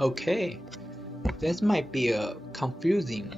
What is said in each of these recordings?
Okay, this might be a confusing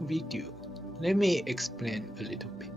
video. Let me explain a little bit.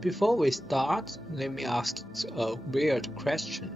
Before we start, let me ask a weird question.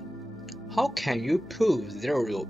How can you prove 0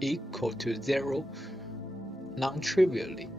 equal to 0 non-trivially?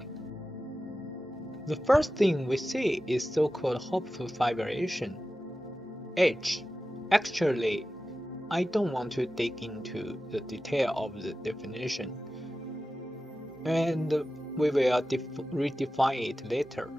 The first thing we see is so-called Hopf fibration. H. Actually, I don't want to dig into the detail of the definition, and we will redefine it later.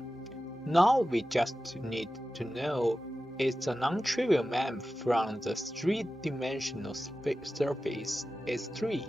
Now we just need to know it's a non-trivial map from the three-dimensional surface S3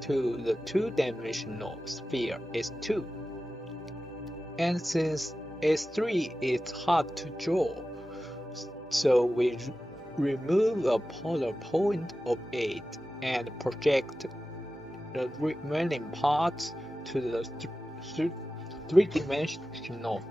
to the two-dimensional sphere S2. And since S3 is hard to draw, so we remove a polar point of it and project the remaining parts to the three-dimensional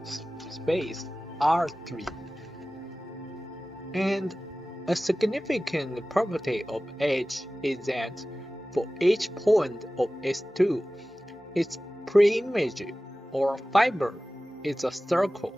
space R3. And a significant property of H is that for each point of S2, its preimage or fiber is a circle.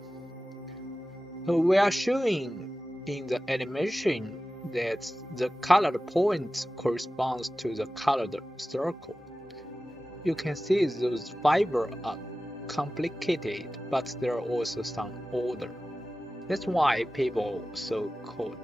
So we are showing in the animation that the colored point corresponds to the colored circle. You can see those fibers are complicated, but there are also some order. That's why people so called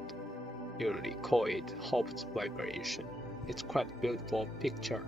usually call it Hopf fibration. It's quite beautiful picture.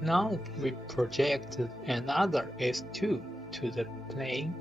Now we project another S2 to the plane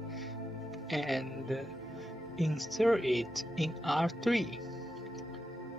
and insert it in R3.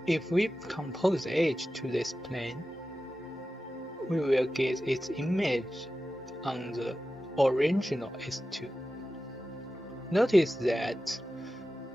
If we compose H to this plane, we will get its image on the original S2. Notice that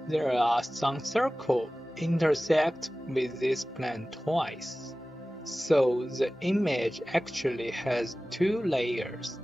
there are some circles intersect with this plane twice. So the image actually has two layers.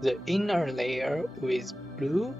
The inner layer with blue,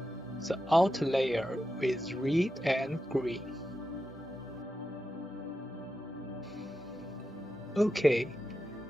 the outer layer with red and green. Okay,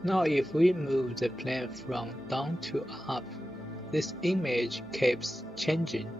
now if we move the plane from down to up, this image keeps changing.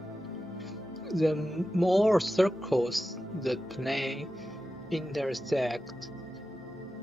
The more circles the plane intersect,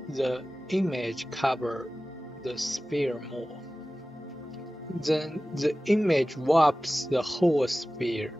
the image cover the sphere more. Then the image warps the whole sphere.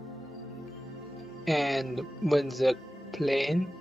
And when the plane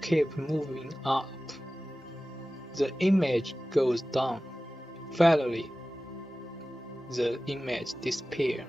keep moving up, the image goes down. Finally, the image disappears.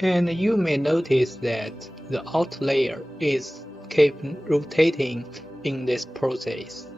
And you may notice that the outer layer is keep rotating in this process.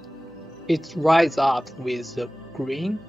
It rises up with the green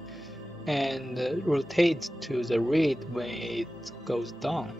and rotates to the red when it goes down.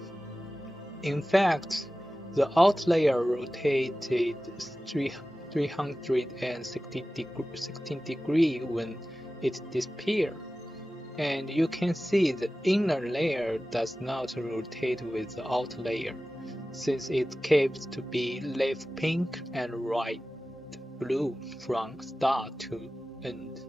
In fact, the outer layer rotated 360 degrees when it disappeared and you can see the inner layer does not rotate with the outer layer, since it keeps to be left pink and right blue from start to end.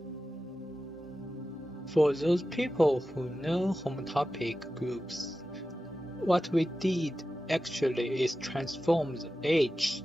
For those people who know homotopic groups, what we did actually is transform the H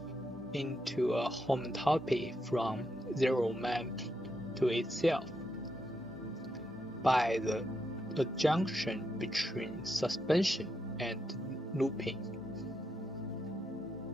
into a homotopy from zero map to itself by the adjunction between suspension and looping.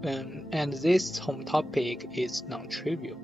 Um, and this homotopy is non-trivial.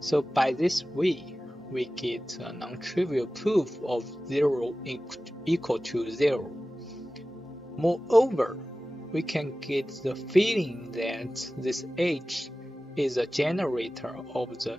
So by this way, we get a non-trivial proof of 0 equal to 0. Moreover, we can get the feeling that this H is a generator of the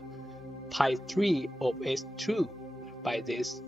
pi 3 of S2 by this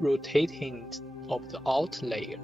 rotating of the outer layer.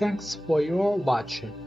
Thanks for your watching.